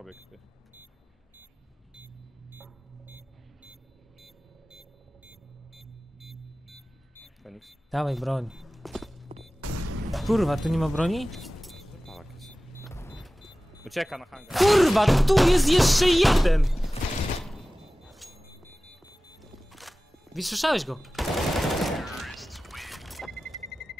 pobiegł ty. Feniks. Dawaj broń. Kurwa, tu nie ma broni? Ucieka na hangar. Kurwa, tu jest jeszcze jeden! Wysłyszałeś go?